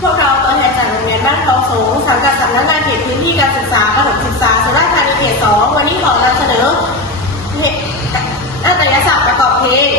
พวกเราตัวแทนจากโรงเรียนบ้านทองสงสังกัดสำนักงานเขตพื้นที่การศึกษาประถมศึกษาสุราษฎร์ธานีเขตสองวันนี้ขอนำเสนอเพลงนาฏยศัพท์ประกอบเพลง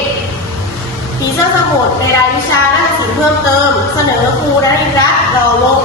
ผีเสื้อสมุดในรายวิชานาฏศิลป์เพิ่มเติม เสนอครูนรินทร์รัตน์รอวง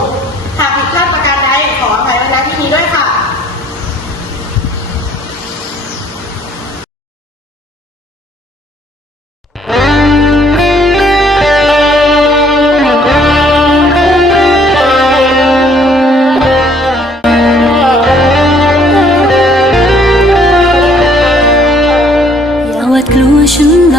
หากผิดพลาดประการใดขออภัยไว้ณที่นี้ด้วยค่ะ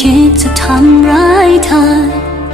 คิดจะทำร้ายเธอ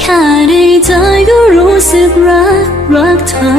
แค่ได้เจอก็รู้สึกรัก รักเธอ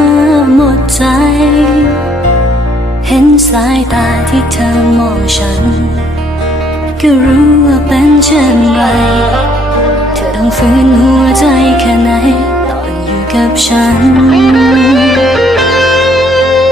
หมดใจ เห็นสายตาที่เธอมองฉัน ก็รู้ว่าเป็นเช่นไร เธอต้องฝืนหัวใจแค่ไหน ตอนอยู่กับฉัน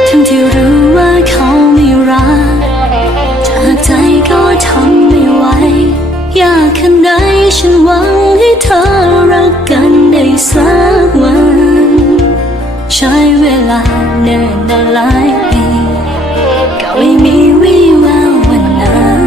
ทั้งที่รู้ว่าเขาไม่รัก จากใจก็ท ใช้เวลาเนิ่นนานหลายปีก็ไม่มีวี่แวววันนั้น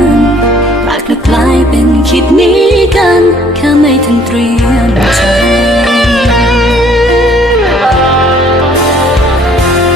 รักและกลายเป็นคิดนี้กันแค่ไม่ทันเตรียมใจ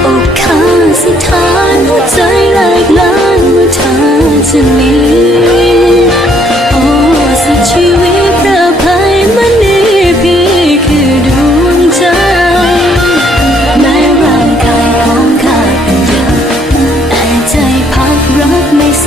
อกข้าสถานหัวใจแหลกล้านเมื่อเธอจะห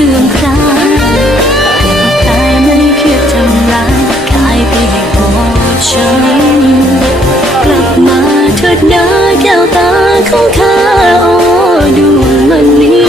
สื่อมคลายเก็บกายไม่คิดทำร้ายกายพี่บอกฉันกลับมาเถิดนะแก้วตาของข้าโอ้ดวงมันนี้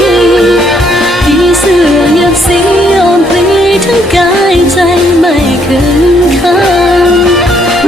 ที่เสื้อยับสีอ่อนพลีทั้งกายใจไม่คืนค่า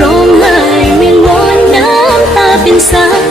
ร้องไห้เมียงวอนน้ำตาเป็นสาย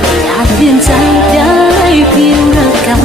ไม่อยากเปลี่ยนใจได้เพียงรักกัน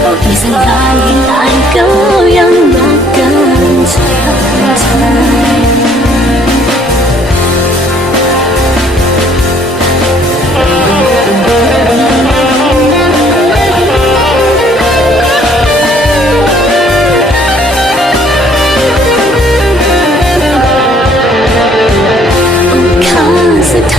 เอาที่สัญญาที่ ตายก็ยั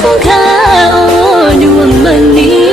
ของข้าโอ้ดวงมันนี้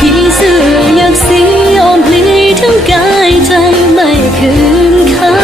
พี่เสื้ออยากสีอ่อมพลีทั้งกายใจไม่คืนค่า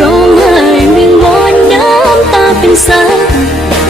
ร้องไห้วิงวอนน้ำตาเป็นสาย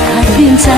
อาจเปลี่ยนใจ